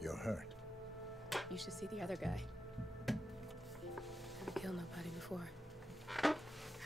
You're hurt. You should see the other guy. Never killed nobody before.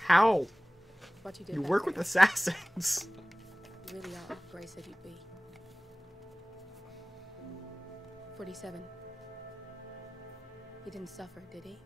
How? What you did You back work with assassins. You really are what Grey said you'd be. 47. He didn't suffer, did he?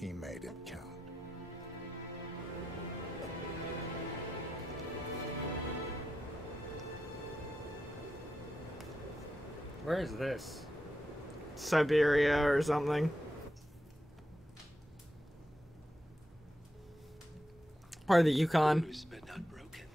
He made it count. Where is this? Siberia or something. Part of the Yukon Bruised but not broken.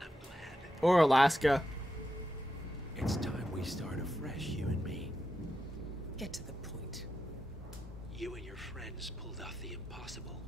I'm glad. or Alaska. It's time we start afresh, you and me. Get to the point. You and your friends pulled off the impossible.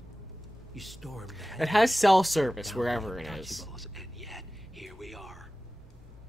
You stormed the It has cell service wherever with it is. untouchables, And yet, here we are.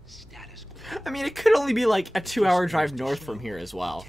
Status quo. I mean, it could only be like a two-hour drive north from here as well.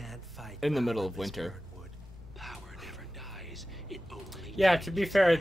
In the middle of winter. Burnwood. Power never dies. It only Yeah, to be fair.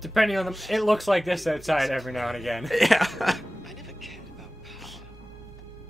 Depending on the, it looks like this outside every now and again. Yeah. I never cared about power.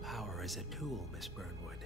Power is a tool, Miss Burnwood.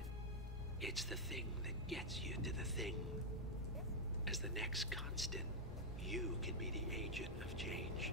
It's the thing that gets you to the thing. As the next constant, you can be the agent of change.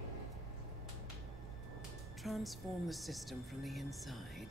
Transform the system from the inside,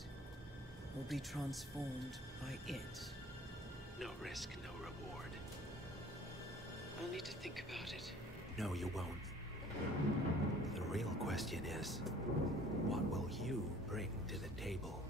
or be transformed by it. No risk, no reward. I'll need to think about it. No, you won't. The real question is, what will you bring to the table?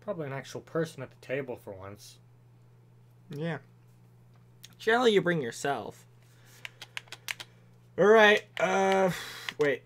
Probably an actual person at the table for once. Yeah. Generally, you bring yourself. All right. Uh, wait.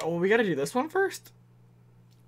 Oh, we gotta do this one first.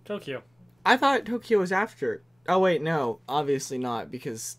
Tokyo. I thought Tokyo was after. Oh wait, no, obviously not because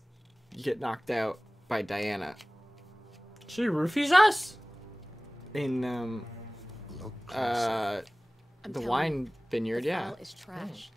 you get knocked out by Diana She roofies us? in um Look uh I'm the wine you, vineyard. the Yeah. is trash.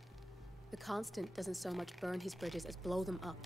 The Constant doesn't so much burn his bridges as blow them up.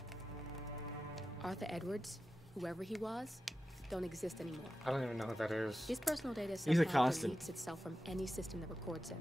Arthur Edwards, whoever he was, don't exist anymore. I don't even know who that is. His personal data He's a somehow constant. deletes itself from any system that records him.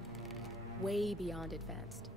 Way beyond advanced.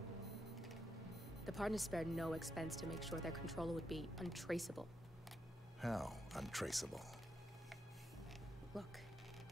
The partners spared no expense to make sure their controller would be untraceable. How untraceable. Look,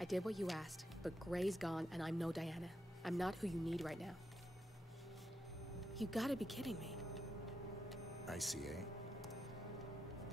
I did what you asked, but Grey's gone and I'm no Diana. I'm not who you need right now. You gotta be kidding me. ICA?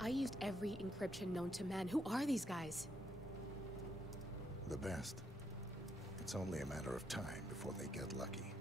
I used every encryption known to man. Who are these guys? The best. It's only a matter of time before they get lucky.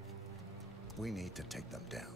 We need to take them down.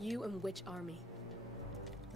You and which army?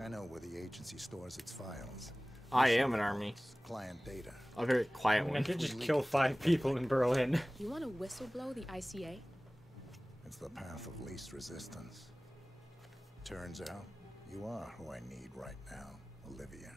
I know where the agency stores its files. I am an army. Client data. A very I quiet one. I could just kill five people in Berlin. You want to whistleblow the ICA? It's the path of least resistance. Turns out, you are who I need right now, Olivia.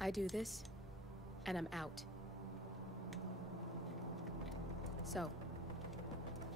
I do this, and I'm out. So,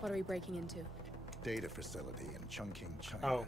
what are we breaking into? Data facility in Chungking, China. Oh,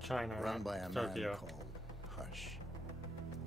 China. Run by a man called Hush.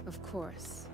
Of course.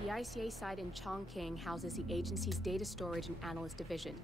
The ICA site in Chongqing houses the agency's data storage and analyst division.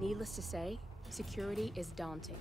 Needless to say, security is daunting.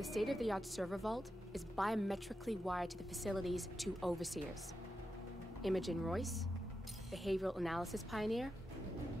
The state-of-the-art server vault is biometrically wired to the facility's two overseers. Imogen Royce, behavioral analysis pioneer,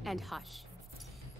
and Hush,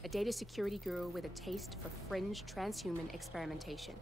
a data security guru with a taste for fringe transhuman experimentation.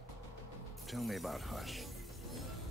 Tell me about Hush.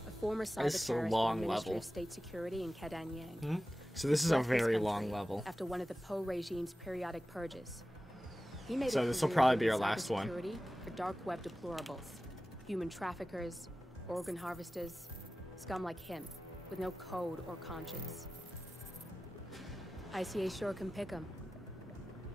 A former cyber This is a long for the Ministry level. of State Security in Kadanyang. Hmm? So this is a very long level. After one of the Po regime's periodic purges. He made So this will probably be our last one. For dark web deplorables, human traffickers, organ harvesters, scum like him, with no code or conscience. ICA sure can pick him.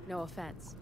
No offense.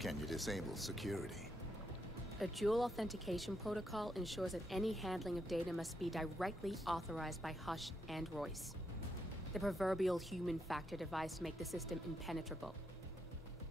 Can you disable security? A dual authentication protocol ensures that any handling of data must be directly authorized by Hush and Royce. The proverbial human factor device to make the system impenetrable.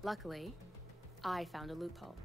Luckily, I found a loophole.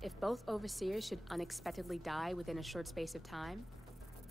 If both overseers should unexpectedly die within a short space of time,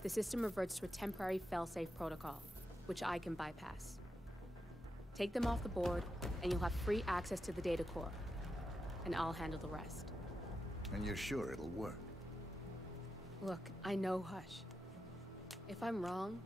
the system reverts to a temporary failsafe protocol, which I can bypass. Take them off the board, and you'll have free access to the data core. And I'll handle the rest. And you're sure it'll work? Look, I know Hush. If I'm wrong,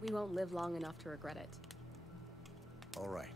we won't live long enough to regret it. All right.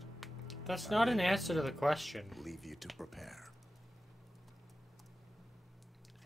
That's not an answer to the question. Leave you to prepare.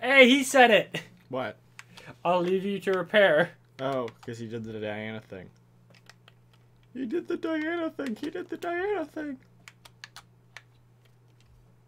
Hey, he said it. What? I'll leave you to repair. Oh, because he did the Diana thing. He did the Diana thing. He did the Diana thing.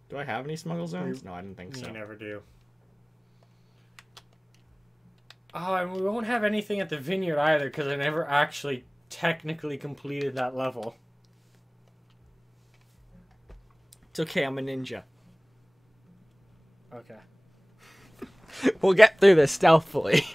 Do I have any smuggle zones? No, I didn't think so. You never do. Oh, and we won't have anything at the vineyard either because I never actually technically completed that level. It's okay, I'm a ninja. Okay. We'll get through this stealthily.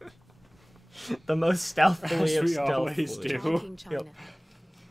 the most stealthily As of we stealthily. always do. Yep.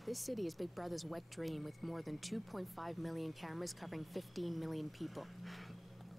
This city is Big Brother's wet dream with more than 2.5 million cameras covering 15 million people.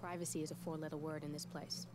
Privacy is a four-letter word in this place.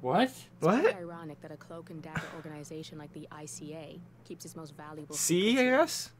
What? It's What? quite ironic that a cloak and dagger organization like the ICA keeps its most valuable C, I guess?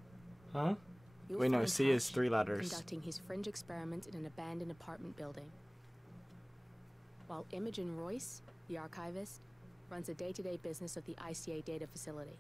Huh? You'll Wait, no, C is three letters. Conducting his fringe experiments in an abandoned apartment building. While Imogen Royce, the archivist, runs the day-to-day business of the ICA data facility.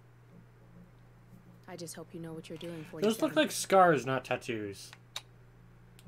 I just hope you know what you're doing for Those look like scars, not tattoos.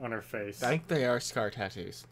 On her face. I think they are scar tattoos.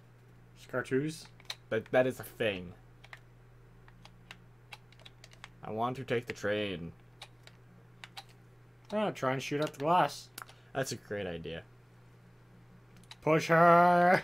Scartoos? But that is a thing. I want to take the train. Oh, try and shoot out the glass. That's a great idea. Push her!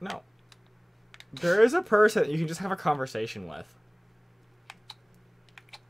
No. There is a person you can just have a conversation with.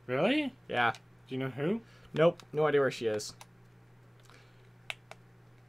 Really? Yeah. Do you know who? Nope. No idea where she is.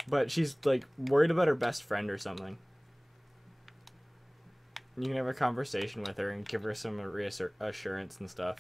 But she's like worried about her best friend or something. You can have a conversation with her and give her some reassurance and stuff.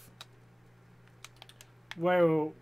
Well,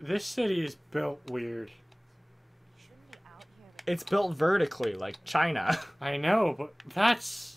this city is built weird. It's built vertically, like China. I know, but that's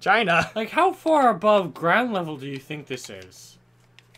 China! like how far above ground level do you think this is?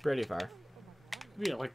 Pretty far. Yeah, like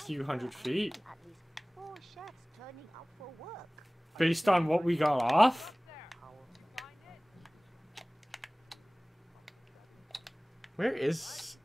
a few hundred feet, At least four chefs turning out for work. based on what we got off. Where is.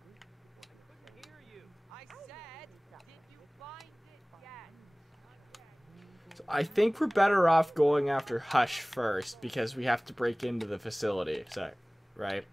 So I think we're better off going after Hush first because we have to break into the facility. So, right?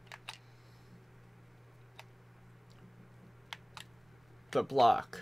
The block.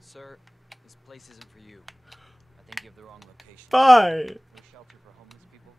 Sir, this place isn't for you. I think you have the wrong location. Bye! No shelter for homeless people.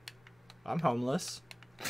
I'm homeless.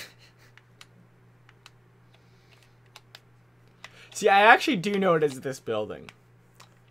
See, I actually do know it is this building.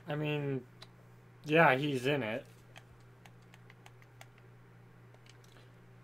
I mean, yeah, he's in it.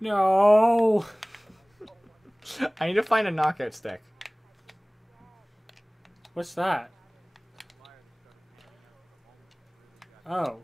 No. I need to find a knockout stick. What's that? Oh.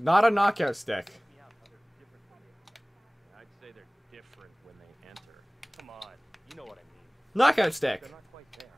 Not a knockout stick. I'd say they're different when they enter. Come on, you know what I mean. Knockout stick. They're not quite there.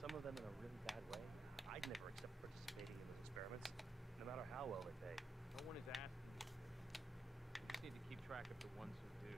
Some of them in a really bad way. I'd never accept participating in those experiments, no matter how well they pay. No one is asking you. You just need to keep track of the ones who do.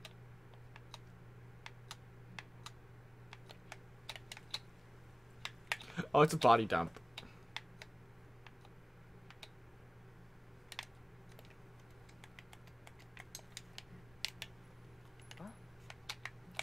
Oh, it's a body dump.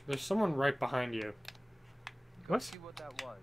There's someone right behind you. What? See what that was.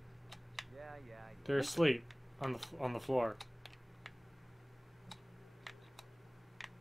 Yeah, yeah, yeah. They're asleep on the on the floor.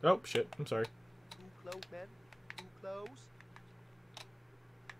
Oh, shit. I'm sorry. Too close, man. Too close.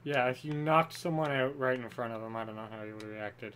Yeah, if you knocked someone out right in front of them, I don't know how you would have reacted.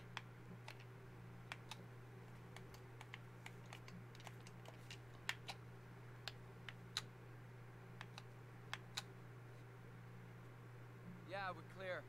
Yeah, we're clear.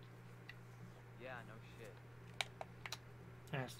Yeah, no shit. Yes.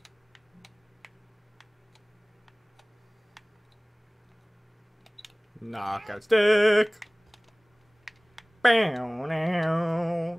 Knockout stick. Bow now.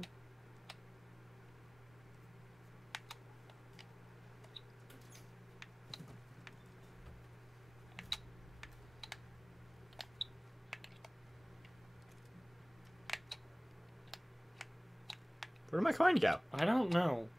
Where did my coin go? I don't know.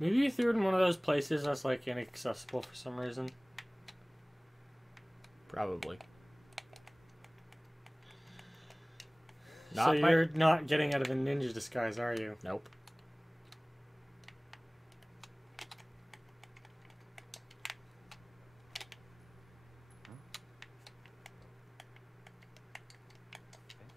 Maybe you threw it in one of those places that's like inaccessible for some reason. Probably. Not my- you're not getting out of a ninja disguise, are you? Nope.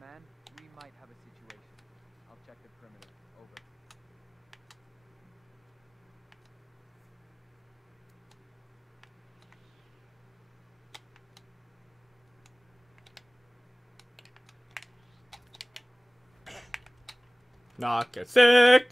Man, we might have a situation. I'll check the perimeter. Over. Knockout sick.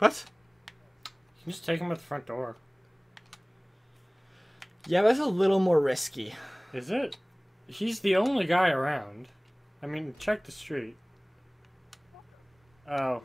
What? You can just take him at the front door. Yeah, that's a little more risky. Is it? He's the only guy around. I mean, check the street. Oh.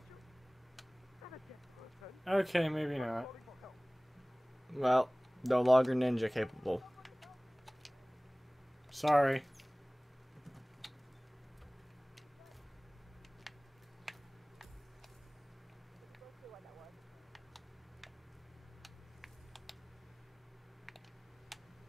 Okay, maybe not. Well, no longer ninja capable. Sorry.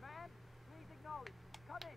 Man, please acknowledge. Come in.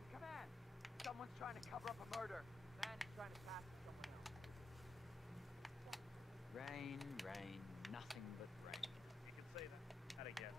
Someone's trying to cover up a murder. Man is trying to pass to someone else. Rain, rain, nothing but rain. You could say that. That again.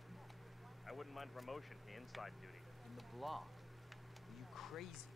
I wouldn't mind promotion to inside duty. In the block. Are you crazy?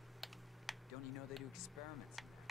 Don't you know they do experiments in there?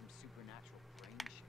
Some supernatural brain shit.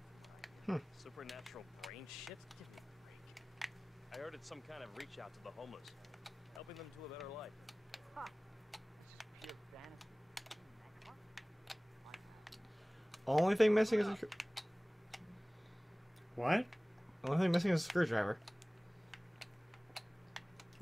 right? Supernatural brain shit? Give me a break. I heard it's some kind of reach out to the homeless, helping them to a better life. Ha! It's just pure fantasy. You neck hunt? I have. Only thing missing is a screw- What? only thing missing is a screwdriver.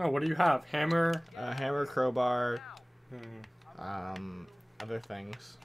Oh, what do you have? Hammer? A hammer, crowbar, Hmm. um, other things.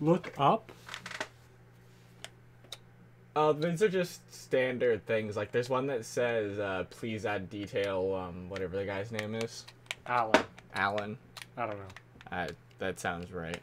Look up? Uh, these are just standard things. Like, there's one that says, uh, please add detail, um, whatever the guy's name is. Alan. Alan. I don't know. Uh, that sounds right.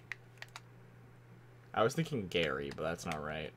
I was thinking Gary, but that's not right.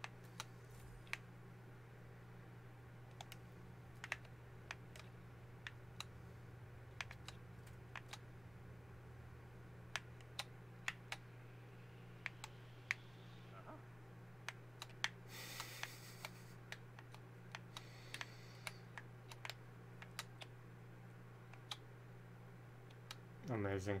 Amazing.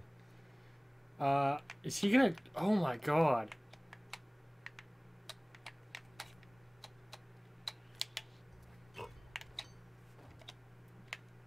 Uh, is he gonna? Oh my god.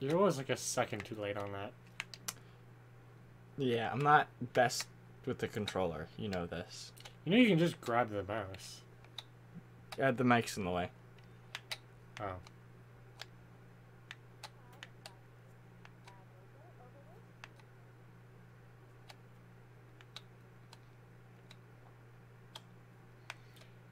You're always like a second too late on that. Yeah, I'm not best with the controller. You know this. You know you can just grab the mouse. Yeah, the mic's in the way. Oh.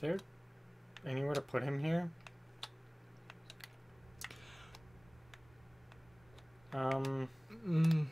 There anywhere to put him here? Um, Mm.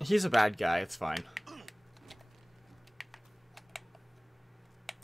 He's a bad guy. It's fine.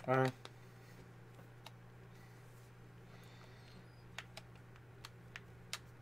Uh,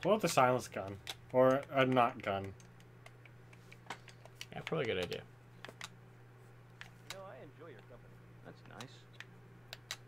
pull out the silence gun. Or a not gun. Yeah, probably a good idea. You know, I enjoy your company. That's nice.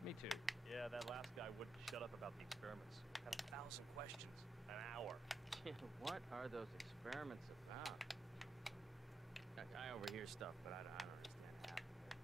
Me too. Yeah, that last guy wouldn't shut up about the experiments. Had a thousand questions. An hour. what are those experiments about? I, I overhear stuff, but I, don't- I don't understand half of it.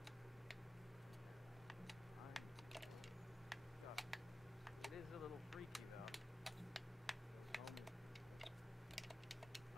It is a little freaky, though. Those moments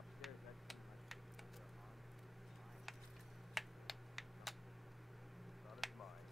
upstairs, that seemed like their arms Not as mine.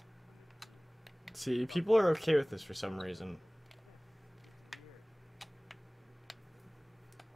See, people are okay with this for some reason.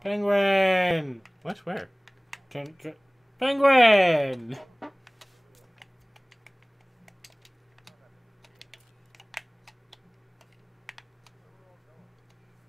Penguin! What? Where? Can, can, penguin!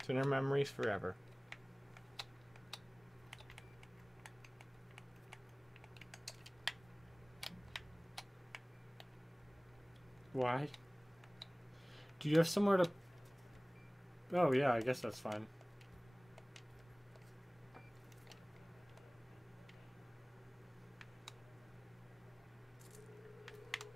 It's in our memories forever. Why? Do you have somewhere to... Oh, yeah, I guess that's fine.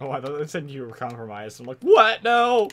Oh, I thought it said you were compromised. I'm like, what? No!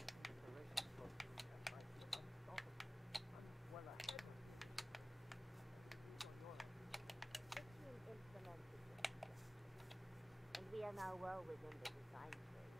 And we are now well within the design phase.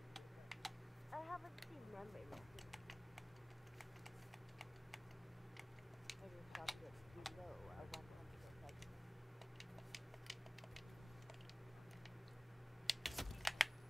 I haven't seen memory mapping. It is subject below a 100%.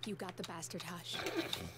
You got the bastard hush.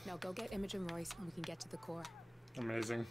Now go get Imogen Royce and we can get to the core. Amazing.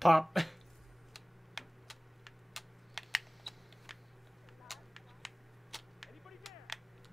Pop.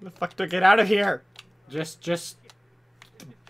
The fuck to get out of here? Just, just...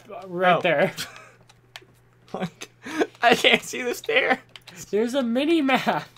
Oh. Right Oh. there. Like, I can't see the stair. There's a mini map.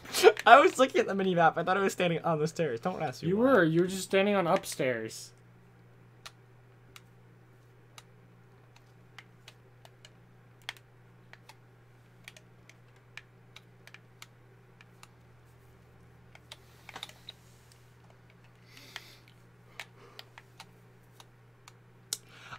I was looking at the mini map. I thought I was standing on the stairs. Don't ask me. You why. were. You were just standing on upstairs.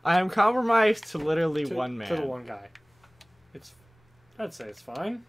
I am compromised to literally To, one man. To the one guy. It's... I'd say it's fine.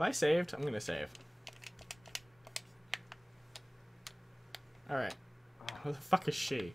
Have I saved? I'm gonna save. Alright. Who the fuck is she?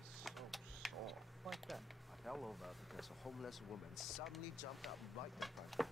Like that. I fell over because a homeless woman suddenly jumped up right in front.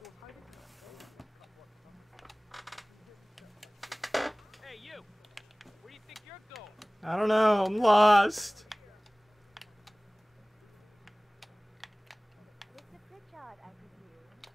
So how Hey, you! Where do you think you're going? I don't know. I'm lost. Mr. Pritchard, I presume.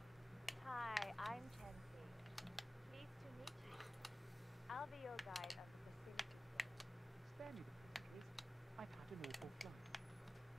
Hi, I'm Chansey. Pleased to meet you. I'll be your guide on the facility today. Spare me the please. I've had an awful flight.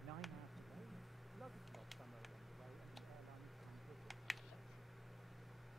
Nine hours away. Luggage lost somewhere along the way, and the airline can't book it.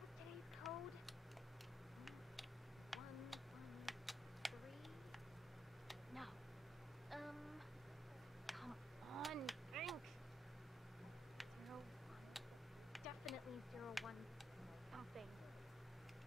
What's today's code? One, one, three? No. Um, come on, think. Zero, one. Definitely zero, one, something.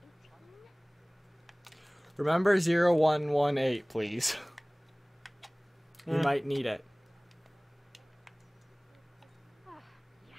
Eighteen? Remember 0118, please. you Hmm. might need it. Ah, yes.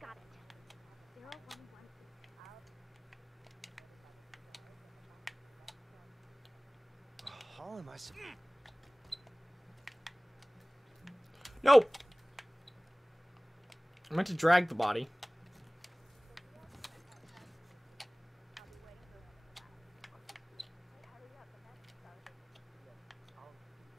Got it. Zero, one, one, eight. Out. How am I so... Nope. I meant to drag the body.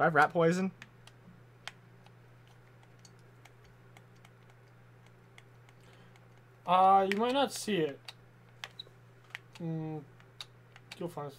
Do I have rat poison? Uh, you might not see it. Mm, you'll find us.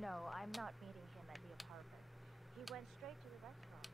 No, I'm not meeting him at the apartment. He went straight to the restaurant.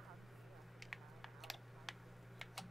How to feel inside, out,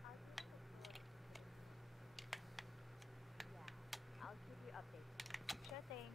I'll give him a tour. Yeah, I'll keep you updated. Sure thing.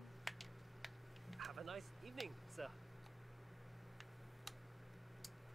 Have a nice evening, sir.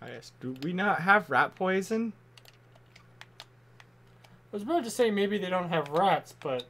I guess. Do we not have rat poison? I was about to say maybe they don't have rats, but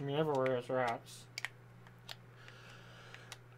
I mean everywhere has rats.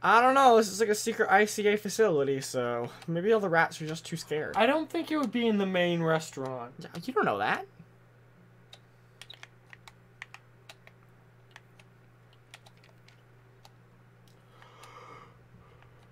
I don't know. This is like a secret ICA facility, so maybe all the rats are just too scared. I don't think it would be in the main restaurant. You don't know that.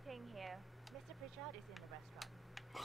Ting here. Mr. Pritchard is in the restaurant.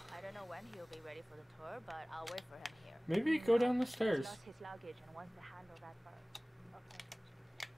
I don't know when he'll be ready for the tour, but I'll wait for him here. Maybe go down the He's stairs. lost his luggage and wants to handle that first. Okay.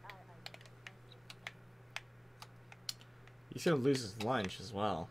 I, I, He's gonna lose his lunch as well.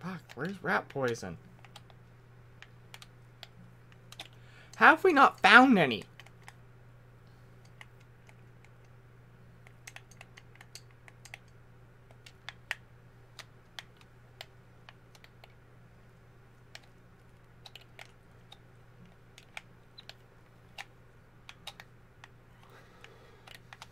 Fuck, where's rat poison? Have we not found any?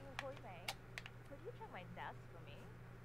Oh, Hoi Mei, could you check my desk for me?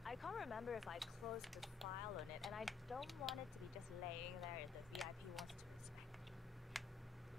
I can't remember if I closed the file on it, and I don't want it to be just laying there if the VIP wants to inspect.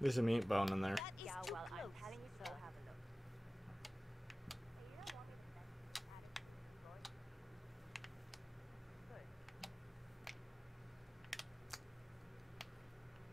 There's a meat bone in there. Yeah, well, I'm telling you, so have a look. Hey, you don't want me to send you add it to the drawer? Good.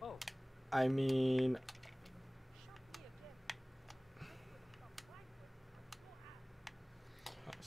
Oh, I mean,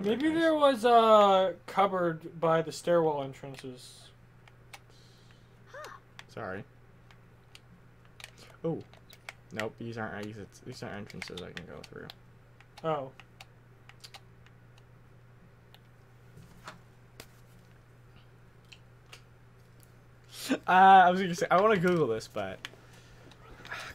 Maybe there was a cupboard by the stairwell entrances. sorry. Oh, nope. These aren't exits. These aren't entrances I can go through. Oh. Uh, I was gonna say I want to Google this, but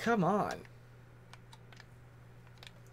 come on.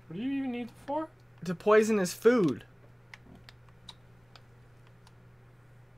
What do you even need it for? To poison his food.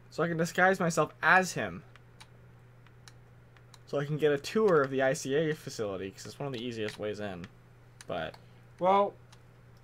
So I can disguise myself as him. So I can get a tour of the ICA facility, because it's one of the easiest ways in. But, Well,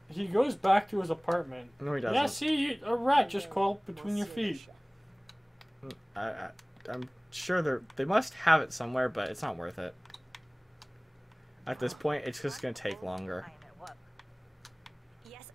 he goes back to his apartment. no he doesn't. Yeah, see, you, a rat just crawled between your feet. I, I, I'm sure they they must have it somewhere, but it's not worth it. At this point, it's just gonna take longer. Yes.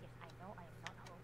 Yes, I know I am not home.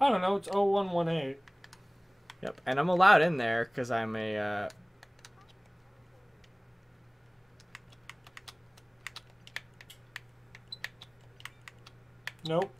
I don't know, it's 0118. Yep, and I'm allowed in there because I'm a. Uh, Nope.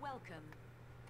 Welcome.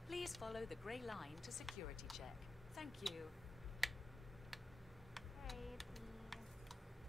Please follow the grey line to security check. Thank you. Hey, it's me.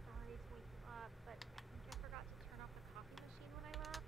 Sorry to wake you up, but I think I forgot to turn off the coffee machine when I left.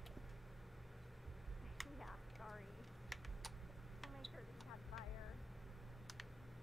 yeah, sorry. So my curtains had fire.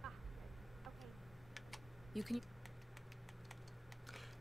Ah, good. Okay. You can.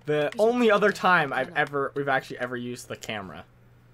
the only other time I've ever we've actually ever used the camera.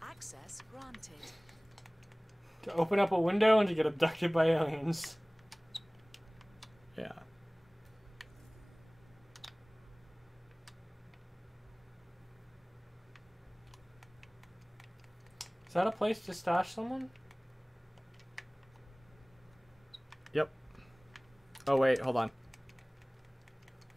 Access granted. To open up a window and to get abducted by aliens. Yeah. Is that a place to stash someone? Yep. Oh wait, hold on.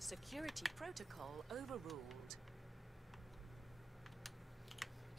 Security protocol overruled.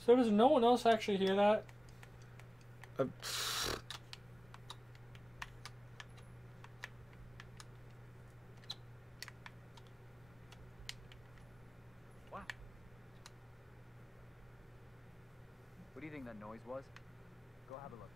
So does no one else actually hear that? Uh, Wow. What do you think that noise was? Go have a look.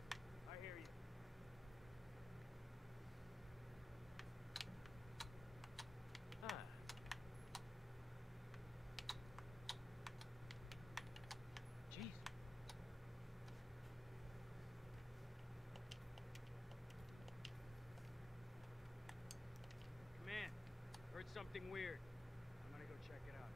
I hear you. Ah, something weird. I'm gonna go check it out.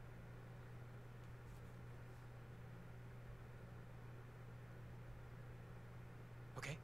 Okay.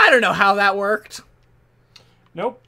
I don't know how that worked. Nope.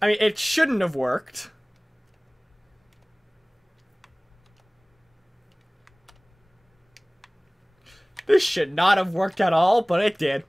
I mean, it shouldn't have worked. This should not have worked at all, but it did.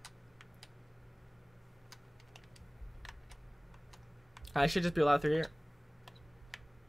I should just be allowed through here.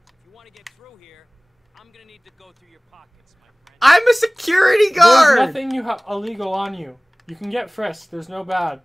If you want to get through here, I'm gonna need to go through your pockets, my friend. I'm a security guard! There's nothing you have illegal on you. You can get frisked. There's no bad.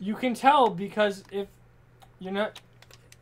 You can tell because if you're not,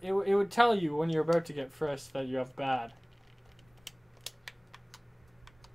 it, it would tell you when you're about to get frisked that you have bad.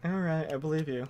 Alright, I believe you.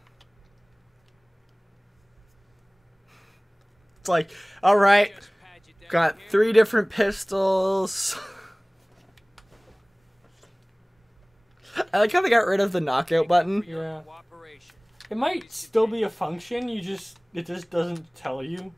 It's like, alright, got three different pistols. I like how they got rid of the knockout button. Yeah. It might still be a function. You just it just doesn't tell you.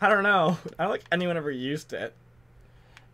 I don't know. I don't think anyone ever used it.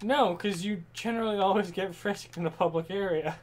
No, because you generally always get frisked in a public area.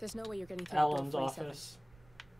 There's no way you're getting through Alan's Door 47. office.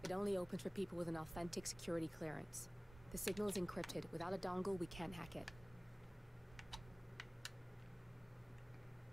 It only opens for people with an authentic security clearance. The signal is encrypted. Without a dongle, we can't hack it.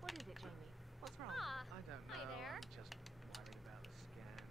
What is it, Jamie? What's wrong? I don't know. Hi there. I'm just worried about the scan.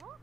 What?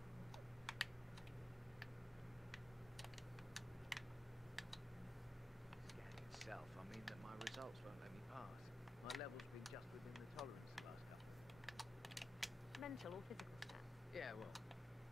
Scan itself. I mean that my results won't let me pass. My level's been just within the tolerance the last couple. Mental or physical stats? Yeah, well,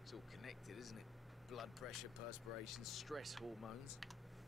it's all connected, isn't it? Blood pressure, perspiration, stress hormones.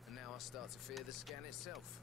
And now I start to fear the scan itself.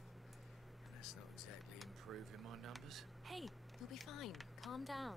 And that's not exactly improving my numbers. Hey, you'll be fine. Calm down.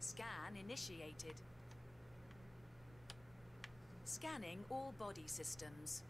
Scan initiated. Scanning all body systems.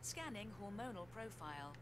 Scanning hormonal profile.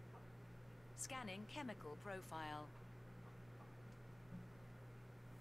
Scanning chemical profile.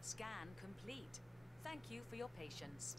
Scan complete. Thank you for your patience.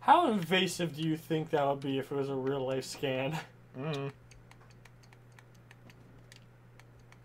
How invasive do you think that would be if it was a real life scan? Mm.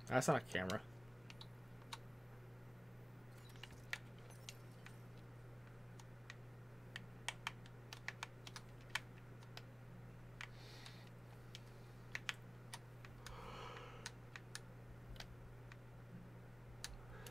That's not a camera.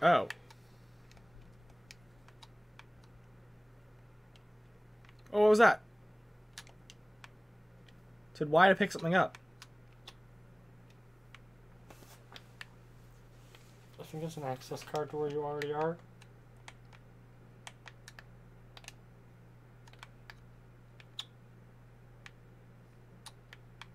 Oh. Oh, what was that? said why to pick something up. I think it's an access card to where you already are.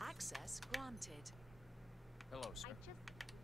Access granted. Hello, sir. I just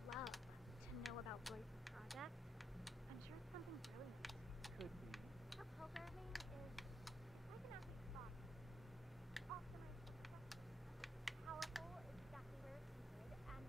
love to know about Royce's project. I'm sure it's something brilliant. Could be. Her programming is like an epic thought. Optimized for perfection. Powerful is exactly where it's needed, and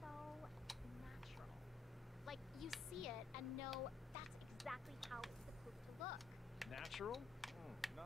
so natural. Like you see it and know that's exactly how it's supposed to look. Natural? Hmm, no.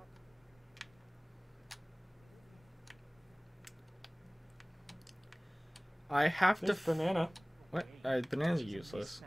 I have to. Banana. What? Uh, bananas are useless.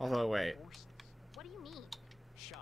Although, wait. What do you mean? Shy.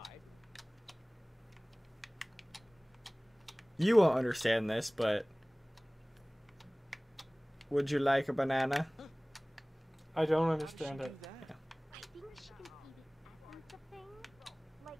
You won't understand this, but. Would you like a banana? I don't understand it. I think she can see the essence of things, like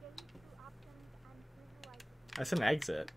gaze through options and visualize That's an exit.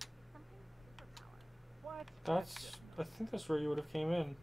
That's. I think that's where you would have came in.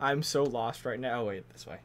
I'm so lost right now. Oh, wait, this way.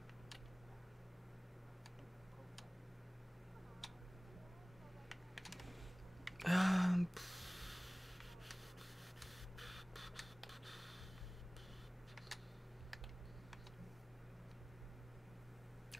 Um.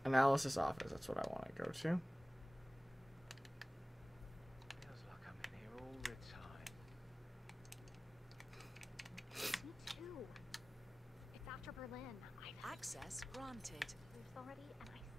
Analysis office. That's what I want to go to.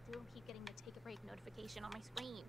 Still keep getting the take a break notification on my screen.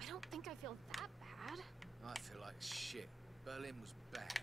I don't think I feel that bad. I feel like shit. Berlin was bad.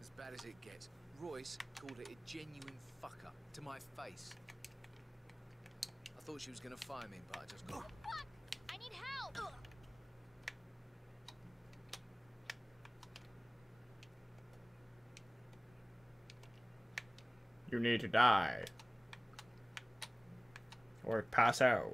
As bad as it gets. Royce called it a genuine fuck up to my face. I thought she was gonna fire me, but I just got. Oh, fuck! I need help! You need to die. Or pass out.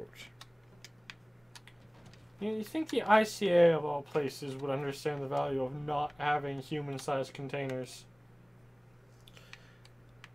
You, you think the ICA of all places would understand the value of not having human-sized containers?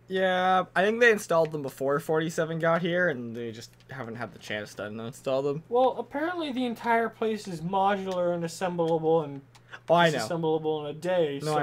Yeah, I think they installed them before 47 got here, and they just haven't had the chance to uninstall them. Well, apparently the entire place is modular and assemblable and Oh, I know. disassemblable in a day. No, so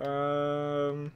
I know. Um,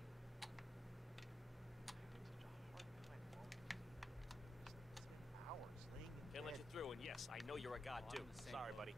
Can't let you through, and yes, I know you're a god too. Sorry, buddy.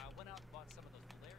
I went out and bought some of those malaria.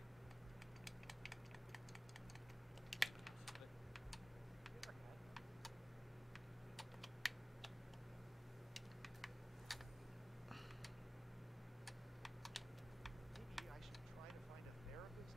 Maybe I should try to find a therapist.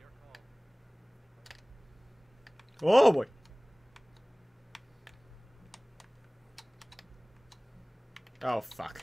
Your call. Oh boy. Oh fuck.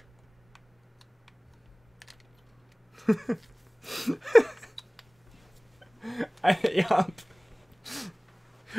I, yup.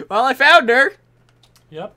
Well, I found her. Yep.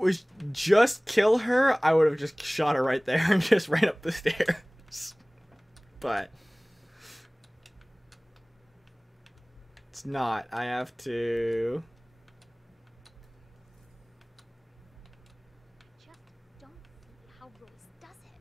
Was just kill her, I would have just shot her right there and just ran up the stairs. But it's not. I have to. Just don't see how Rose does it.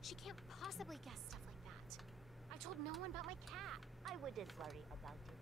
She can't possibly guess stuff like that. I told no one about my cat. I wouldn't worry about it.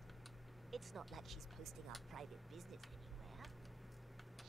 It's not like she's posting our private business anywhere.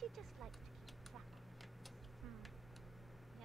She just likes to keep track of things. Hmm.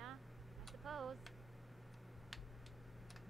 Yeah, I suppose.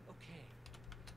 Okay,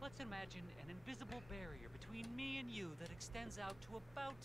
let's imagine an invisible barrier between me and you that extends out to about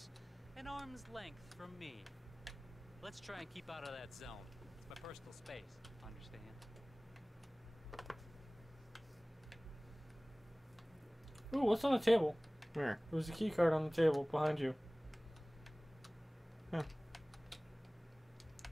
an arm's length from me. Let's try and keep out of that zone. It's my personal space, understand? Ooh, what's on the table? Where? There's a key card on the table behind you.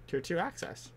Tier 2 access.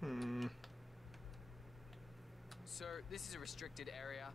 Hmm. Sir, this is a restricted area.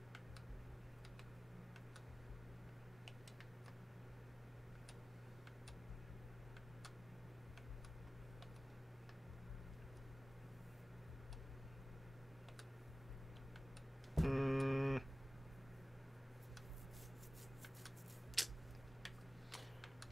Hmm.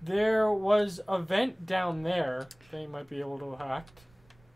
There was a vent down there they might be able to hack.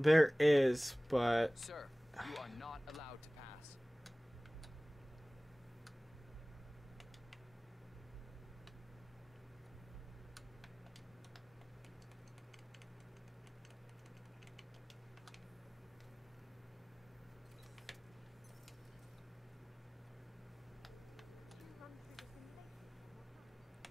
There is, but Sir, you are not allowed to pass.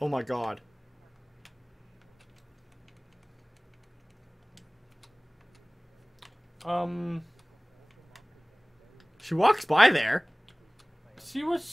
oh my god. Um, She walks by there. see what's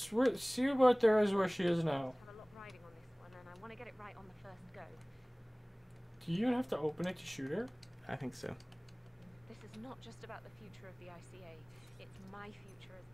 see what there is where she is now. Have a lot riding on this one, and I want to get it right on the first go. Do you even have to open it to shoot her? I think so. This is not just about the future of the ICA. It's my future as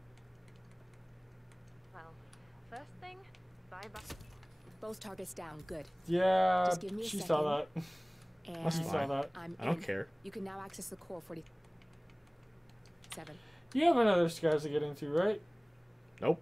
well. First thing, bye bye. Both targets down. Good. Yeah, Just give me a she saw that. And she saw that. I'm I don't in. care. You can now access the core 47. You have another disguise to get into, right? Nope.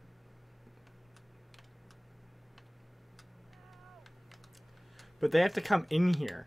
But they have to come in here.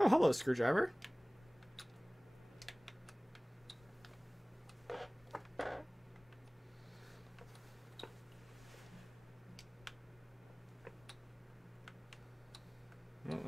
Oh, hello, screwdriver.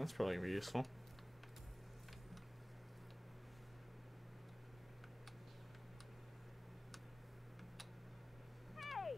That's probably gonna be useful. Hey!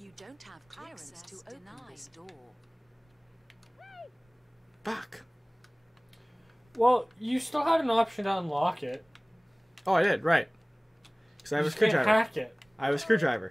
You don't have clearance Access to open this door. Fuck. Well, you still had an option to unlock it. Oh, I did right. Because I have You a just can't screwdriver. hack it. I have a screwdriver.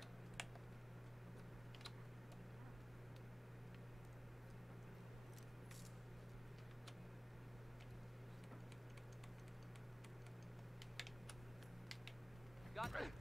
Got it.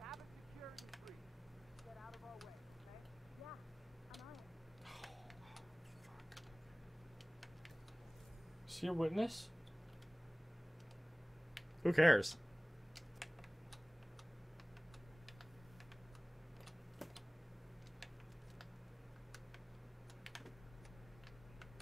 Have a security breach. Get out of our way, okay? Yeah, I'm on it. See a witness? Who cares?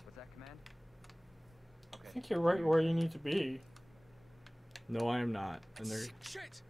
What's that command? I think you're right where you need to be. No, I am not. And they're Shit!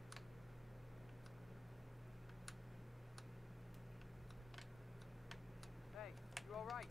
Hey, you alright?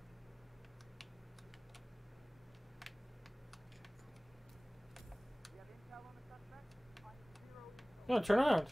You have intel on the suspect? I have zero intel. No, turn around.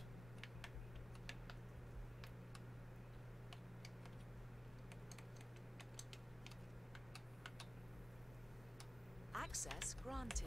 Access granted.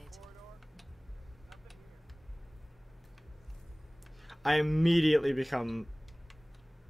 I immediately become.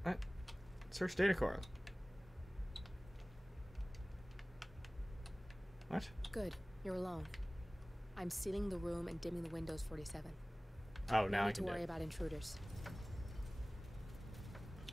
What? Search data core. What? Good. You're alone. I'm sealing the room and dimming the windows 47. Oh, no now need I to can do worry it. about intruders.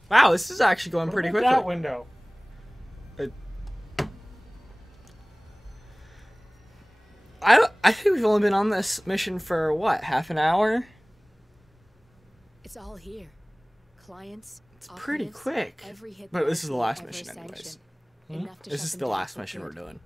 Wow, this is actually going What pretty about quickly. that window. It- I I think we've only been on this mission for what half an hour. It's all here. Clients. It's pretty quick. Every hit But this is the last ever mission, anyways. Hmm? This is the last for mission we're doing.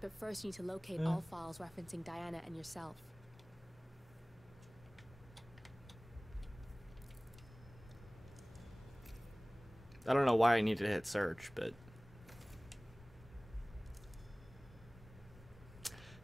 But first, you need to locate Yeah. all files referencing Diana and yourself. I don't know why I need to hit search, but.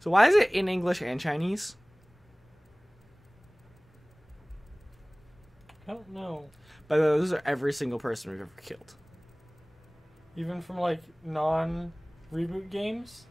So why is it in English and Chinese? I don't know. By the way, those are every single person we've ever killed. Even from like non reboot games?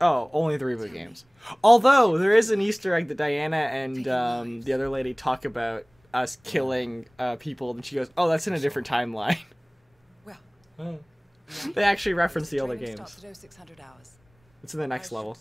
Oh, only the reboot games. Although there is an Easter egg that Diana and um, the other lady talk about us killing uh, people, and she goes, "Oh, that's in a different timeline." Well, they actually reference the older training games. starts at 0600 hours. It's in the next level,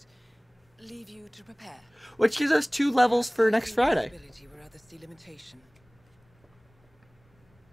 Leave you to prepare. which gives us two levels for next Friday. Ability where others see limitation.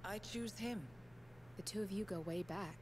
I choose him. The two of you go way back.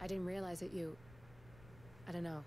I didn't realize that you. I don't know.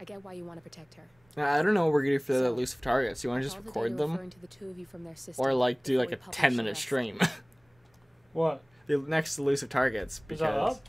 I get why you want to protect her. Now, I don't know what we're gonna do for the So, elusive targets. You want to just record them, to the two of you from their or like do like a ten-minute stream? What? The next elusive targets Is because. that up?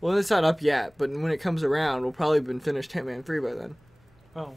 Well, it's not up yet, but when it comes around, we'll probably have been finished Hitman 3 by then. Oh.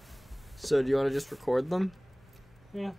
So do you want to just record them? Yeah.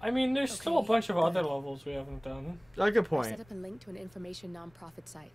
I mean, there's still a bunch of other levels we haven't done. Oh, good I've point. set up a link to an information nonprofit site.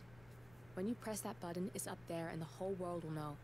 When you press that button, it's up there and the whole world will know.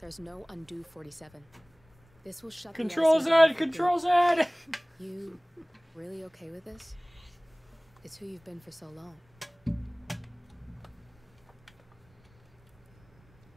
There's no undo 47. This will shut Control the Z! for Control. Z! You really okay with this? It's who you've been for so long.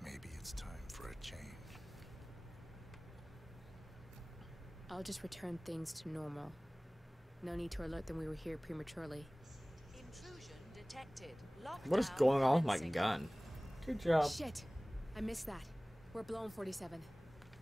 Maybe it's time for a change. I'll just return things to normal. No need to alert them we were here prematurely. Intrusion detected. What is going on with my gun? Good job. Shit! I missed that. We're blown 47.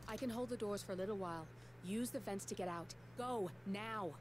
I can hold the doors for a little while. Use the vents to get out. Go, now!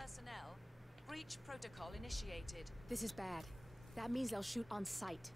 All personnel. Breach protocol initiated. This is bad. That means they'll shoot on sight.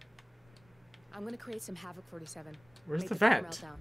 I'm gonna create some havoc 47. Where's Make the core vent? meltdown.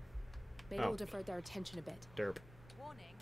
Maybe Oh. we'll divert their attention a bit. Derp. Warning.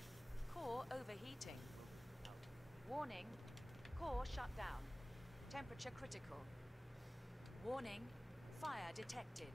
Core overheating. Warning. Core shut down. Temperature critical. Warning. Fire detected.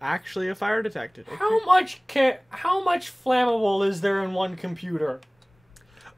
Actually a fire detected. How much ca- How much flammable is there in one computer?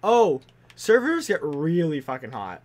Oh, servers get really fucking hot.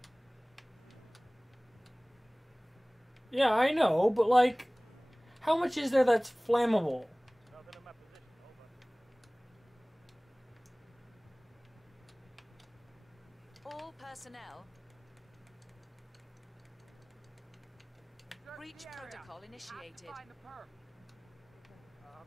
Yeah, I know, but like, how much is there that's flammable? All personnel. Breach protocol initiated.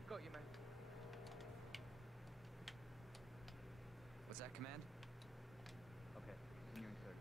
I've got you, man. What's that command? Okay, continuing search.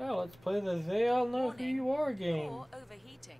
Yeah, let's play the They All Know Who You Are game. Core overheating.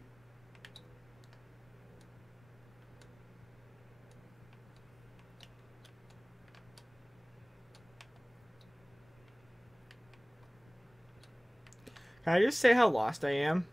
Can I just say how lost I am?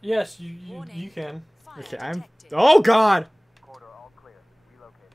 Yes, you you, you can. Okay, I'm. Oh God! Corridor all clear. Relocated.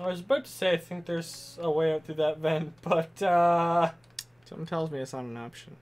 I was about to say I think there's a way out through that vent, but uh, Something tells me it's not an option.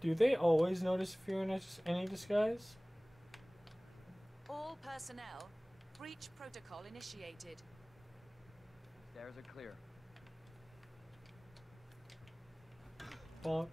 do they always notice if you're in a, any disguise? All personnel. Breach protocol initiated. Stairs are clear. Bonk.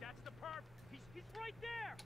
That's the perp. He's he's right there.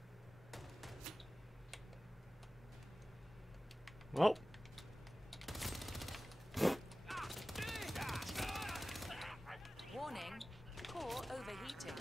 Well, Warning. Core overheating.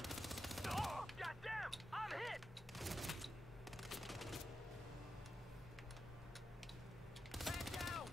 Oh, goddamn! I'm hit! Man down!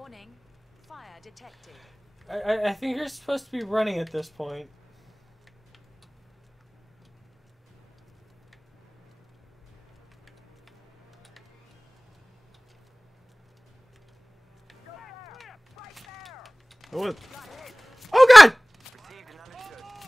Warning. Fire detected. I, I I think you're supposed to be running at this point. oh, oh God!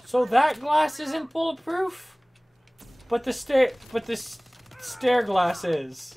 So that glass isn't bulletproof, but the stair but the s- stair glass is.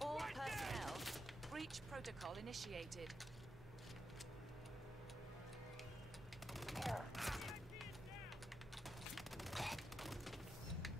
All personnel. Breach protocol initiated.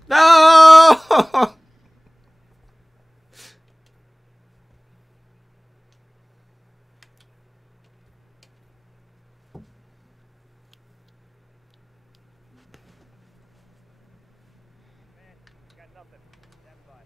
No! Got nothing. Stand by.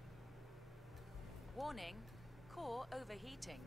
Warning. Core overheating.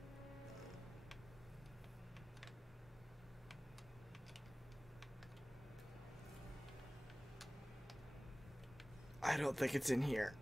I don't think it's in here.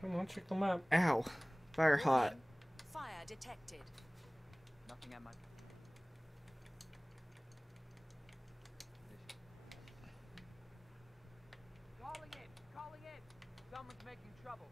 Come on, check the map. Ow. Fire hot. Fire detected. Nothing at my. Calling in! Calling in! Someone's making trouble.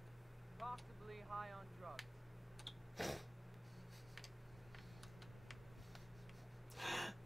Possibly high on drugs.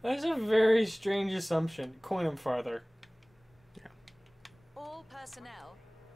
That's a very strange assumption. Coin him farther. All personnel.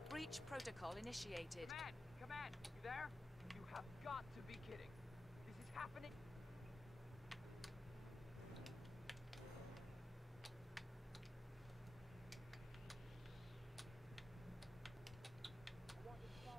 Breach protocol initiated. Command! Command! You there? You have got to be kidding. This is happening.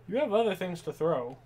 You have other things to throw.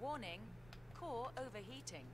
Warning. Core overheating.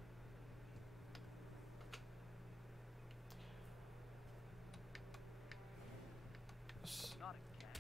Not again.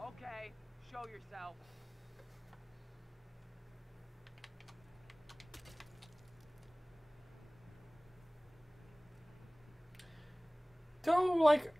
Okay, show yourself. Don't like.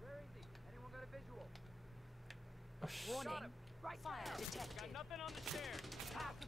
Where is he? Anyone got a visual? Oh, Warning. Got him. Right Fire detected. Got nothing on the stairs.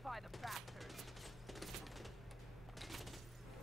Pacify the bastards.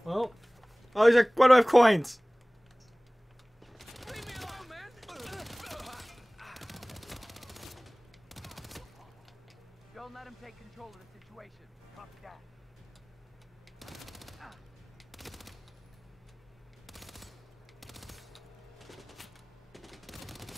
Well, Oh, he's like, why do I have coins? Don't let him take control of the situation. Copy that.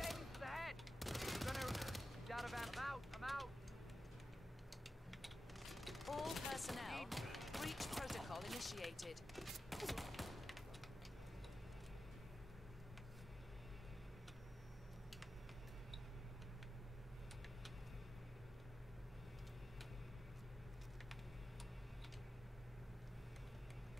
Aiming for the head. You're gonna... He's out of ammo. I'm out. I'm out. All personnel, breach protocol initiated. Just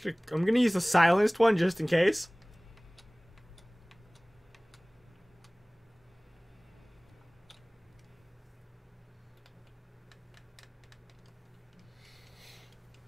gonna- I'm gonna use the silenced one just in case.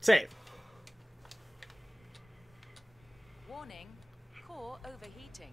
Save. Warning, core overheating.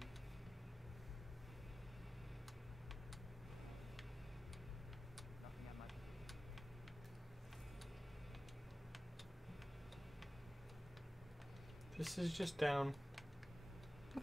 This is just down.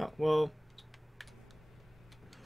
Oh, well.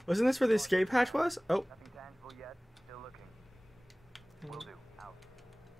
Wasn't this where the escape hatch was? Oh, Nothing tangible yet. Still looking. Will do. Out.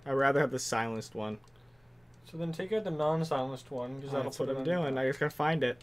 I'd rather have the silenced one. So then take out the non-silenced one because that'll That's put what I'm doing. I just gotta find it.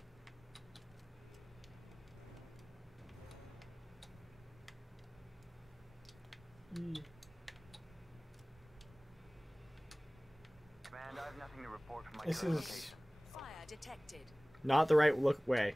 Mm. Command, I have nothing to report from my This is- detected. Not the right look way.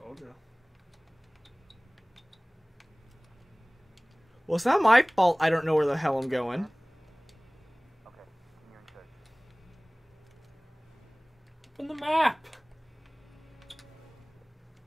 Told you. Well, it's not my fault. I don't know where the hell I'm going. Okay, continuing search. Open the map.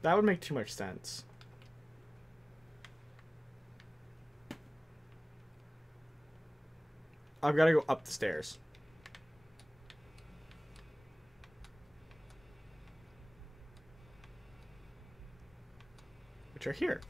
That would make too much sense. I've got to go up the stairs. Which are here.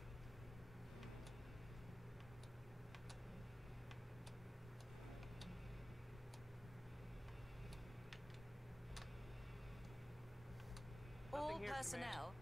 All personnel,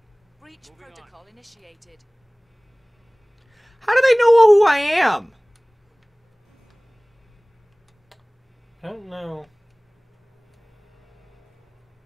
breach protocol initiated. How do they know who I am? I don't know.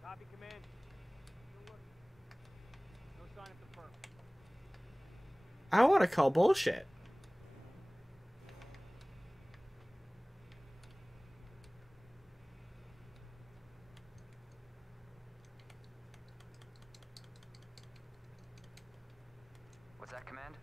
Copy command. Still looking. No sign of the perp. I want to call bullshit. What's that command?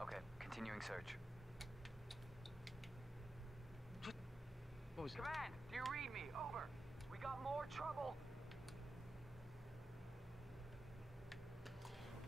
Okay, continuing search. What was Command, do you read me? Over. We got more trouble.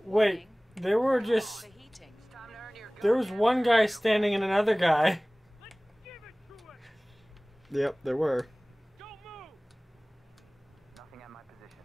Wait, there were just. There was one guy standing and another guy. Yep, there were. Nothing at my position.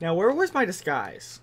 Now, where was my disguise?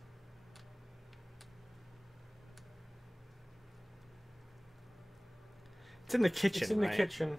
It's in the kitchen. It's in the kitchen.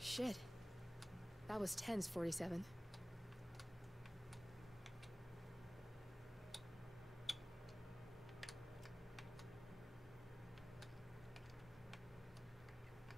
Shit. That was 10's 47.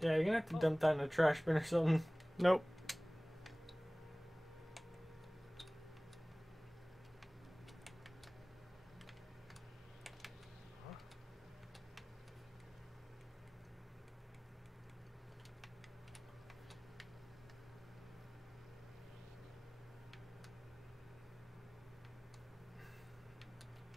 Yeah, you're gonna have to dump that in a trash bin or something. Nope.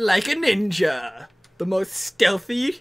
Like a ninja. The most stealthy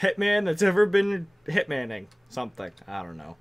hitman that's ever been hitmaning something. I don't know.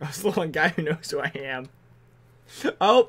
I was the one guy who knows who I am. Oh,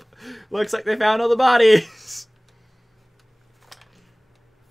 looks like they found all the bodies.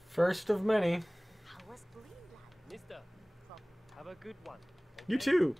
First of many. Mister, have a good one. You too.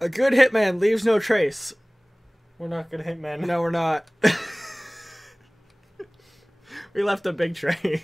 A good hitman leaves no trace. We're not good hitmen. No, we're not. we left a big trace.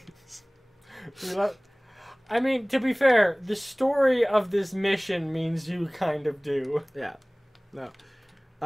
We left- I mean, to be fair, the story of this mission means you kind of do. Yeah. No.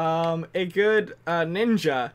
Um, a good uh, ninja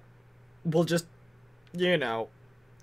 will just, you know,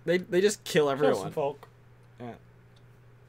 they they just kill Kill everyone. some folk.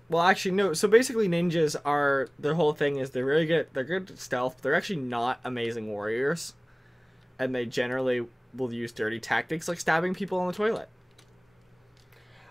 Well, actually, no. So basically, ninjas are their whole thing is they're really good. They're good at stealth. But they're actually not amazing warriors, and they generally will use dirty tactics like stabbing people on the toilet.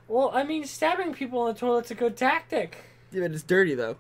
Well, I mean, stabbing people on the toilet's a good tactic. Yeah, but it's dirty though.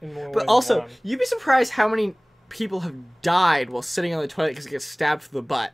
In more ways But also, one. you'd be surprised how many people have died while sitting on the toilet because it gets stabbed through the butt.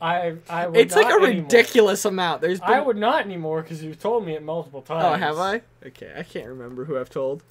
I, I would It's like a anymore. ridiculous amount. There's been... I would not anymore because you've told me it multiple oh, times. Oh, have I? Okay, I can't remember who I've told.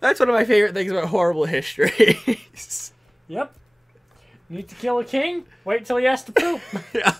That's one of my favorite things about horrible histories. Yep. Need to kill a king? Wait till he has to poop. yeah.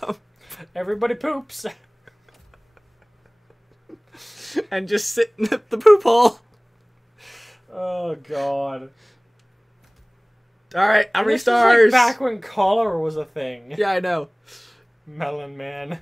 Everybody poops. and just sit in the, the poop hole. Oh god. All right, how many This is like back when collar was a thing. Yeah, I know. Melon Man.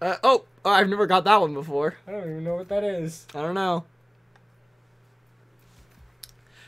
Uh, oh, oh, I've never got that one before. I don't even know what that is. I don't know.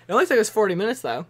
It only took us 40 minutes though.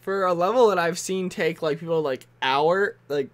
For a level that I've seen take like people like hour, like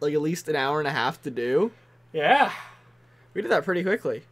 like at least an hour and a half to do. Yeah. We did that pretty quickly.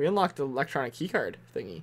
We unlocked the electronic keycard thingy.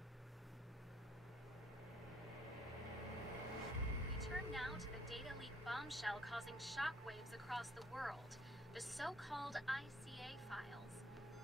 We turn now to the data leak bombshell causing shockwaves across the world, the so-called ICA files.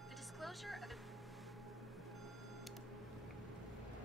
The disclosure of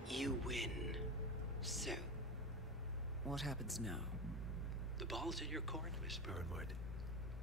You win. So, What happens now? the ball's in your court, Miss Burnwood.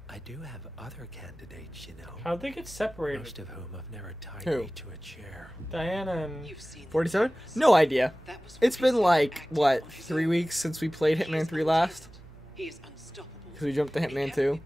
I do have other candidates, you know. How'd they get separated? Most of whom have never tied Who? me to a chair. Diana and 47? No idea. It's been like, what, three weeks since we played Hitman 3 last? He is unstoppable. Because we jumped to Hitman 2.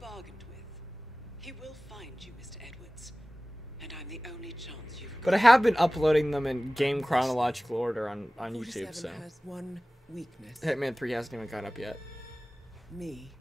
He will find you, Mr. Edwards. And I'm the only chance you've But I have been uploading them in game chronological order on, on YouTube, so. has one weakness. Hitman 3 hasn't even gone up yet. Me.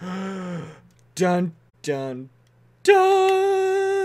dun, dun, dun!